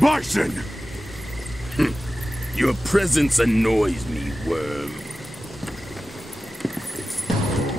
Bison! Your presence annoys me, Worm.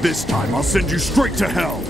This time I'll send you straight to hell!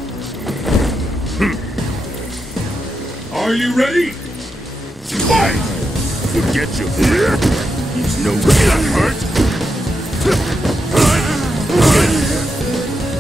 Hmm. Are you ready? Fight! Forget your fear. He's no That hurt!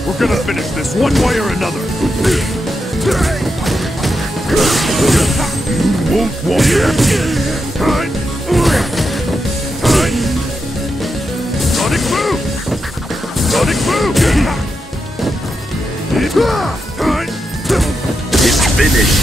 We're gonna finish this one way or another! Walk. Sonic boom! Sonic boom! It's finished.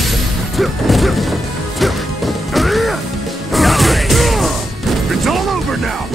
It's all over now!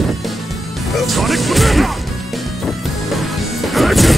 Sonic!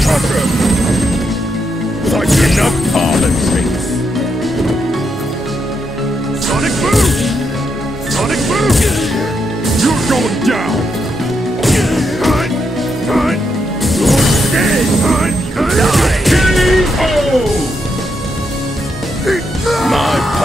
Such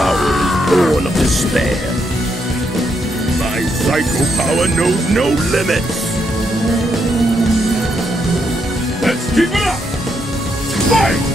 power is born of despair. My psycho power knows no limits. Let's keep it up! Fight!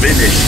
Finished.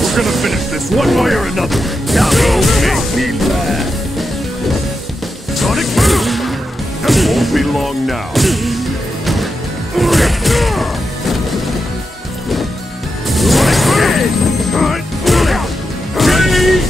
We're gonna finish this one way or another! Don't make me laugh. Sonic boom! That won't be long now!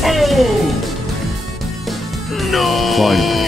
K.O. Finally,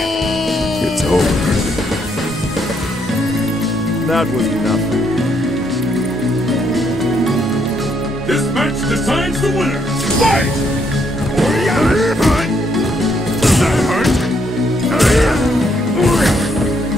it's over. That was nothing. Match decides the winner. Fight!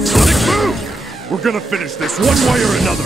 Sonic boom! We're gonna finish this one way or another!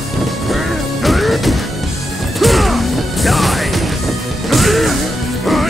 Die.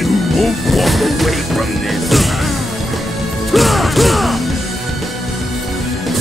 You won't walk away from this.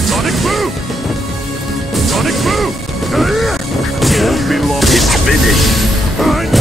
Sonic boom! Sonic boom! Won't be long. It's finished.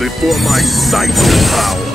Before my psycho power.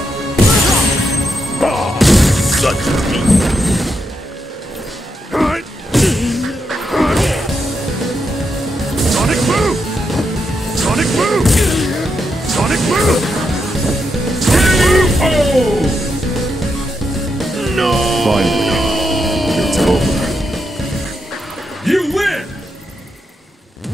Ah, such peace.